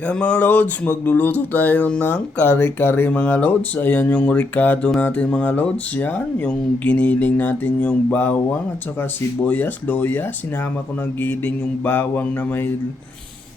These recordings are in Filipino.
Yan mga loads, magluluto tayo ng kare-kare mga loads. Ayan yung ricado natin mga loads. Yan, yung giniling natin yung bawang at saka sibuyas, loya. Sinama ko ng giling yung bawang na may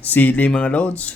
sili mga loads.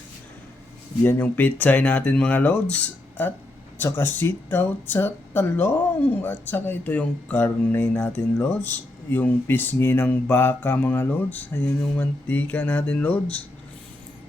Yan yung pitsay natin mga loads. At saka sitaw sa talong. At saka ito yung karne natin loads. Yung pisngi ng baka mga loads. Ayan yung mantika natin loads.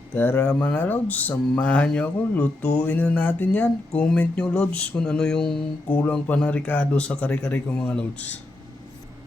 Tara mga Lods, samahan niyo ako. Lutuin na natin yan. Comment niyo Lods kung ano yung kulang pa na Ricardo sa kare-kare ko mga Lods.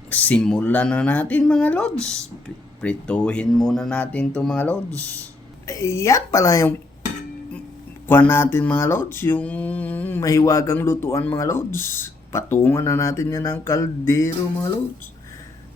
Simulan na natin mga Lods. Prituhin muna natin to mga Lods. Ayan pala yung kuha natin mga Lods. Yung mahiwagang lutuan mga Lods. Patungan na natin yan ng kaldero mga Lods.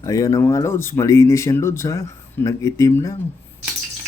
Ayan na mga Lods. Malinis yan Lods ha. Nag-itim lang.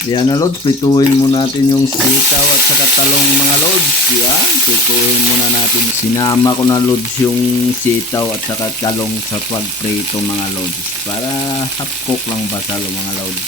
Yan na Lods, prituhin mo natin yung sitaw at saka talong mga Lods. Yan, prituhin muna natin. Sinama ko na Lods yung sitaw at saka talong sa pagprito mga Lods. Para half cook lang basalo mga Lods.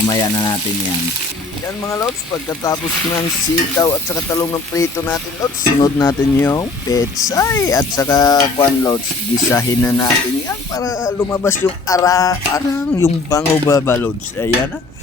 Mamaya na natin yan. Yan mga Lods, pagkatapos ng sitaw at saka talong ng prito natin Lods, sunod natin yung petsay at saka kwan Lods. Gisahin na natin yan para lumabas yung ara, arang, yung bango baba Lods. Ayan na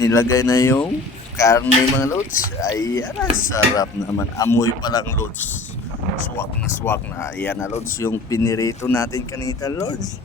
nilagay na yung karne mga lods. Ayan na, sarap naman. Amoy pa lang lods. Swak na swak na. Ayan na lods, yung pinirito natin kanita lods.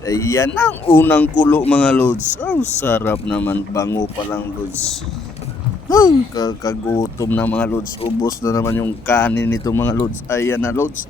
Ayan ang unang kulo mga lods. Oh, sarap naman. Bango pa lang lods. Oh, kakagutom na mga lods. Ubos na naman yung kanin nito mga lods. Ayan na lods.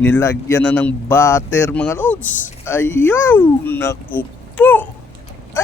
Nilagyan na ng butter mga lods. Ayaw, naku po.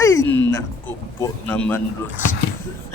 Ay, naku po naman, Lods.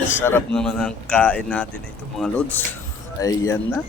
Sarap naman ang kain natin ito, mga Lods. Ayan na.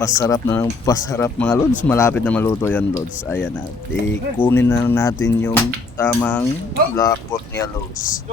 Pasarap na ng pasarap, mga Lods. Malapit na maluto yan, Lods. Ayan na. Ikunin na natin yung tamang lapot niya, Lods.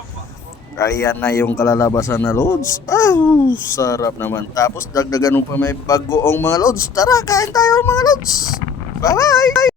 Ayan na yung kalalabasan na Lods. Ah, sarap naman. Tapos dagdagan mo pa may bagoong mga Lods. Tara, kain tayo mga Lods. Bye-bye!